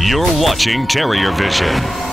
You're watching Terrier Vision.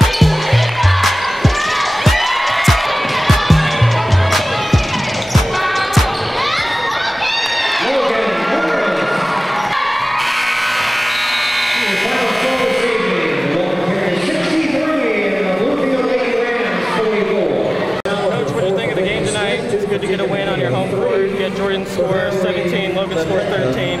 To get a win on your home court. You get Jordan score 17, Logan score 13.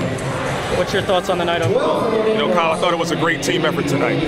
What's your thoughts on the night overall? You know, Kyle, I thought it was a great team effort tonight.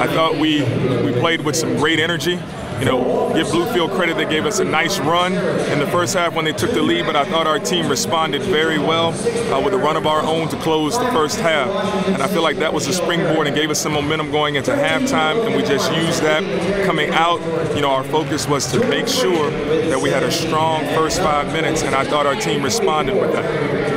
I thought we we played with some great energy. You know, give Bluefield credit, they gave us a nice run in the first half when they took the lead, but I thought our team responded very well uh, with a run of our own to close the first half. And I feel like that was a springboard and gave us some momentum going into halftime, and we just used that coming out. You know, our focus was to make sure that we had a strong first five minutes, and I thought our team responded with that.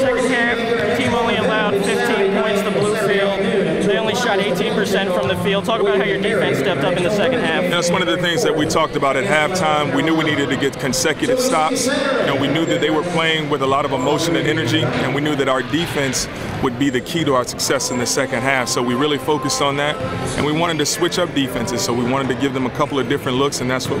Second half, team only allowed 15 points to Bluefield. They only shot 18% from the field. Talk about how your defense stepped up in the second half. That's one of the things that we talked about at halftime. We knew we needed to get consecutive stops. You know, we knew that they were playing with a lot of emotion and energy, and we knew that our defense would be the key to our success in the second half. So we really focused on that, and we wanted to switch up defenses. So we wanted to give them a couple of different looks, and that's what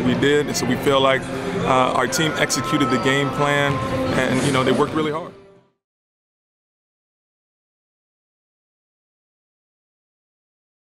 we did. And so we feel like uh, our team executed the game plan, and you know they worked really hard.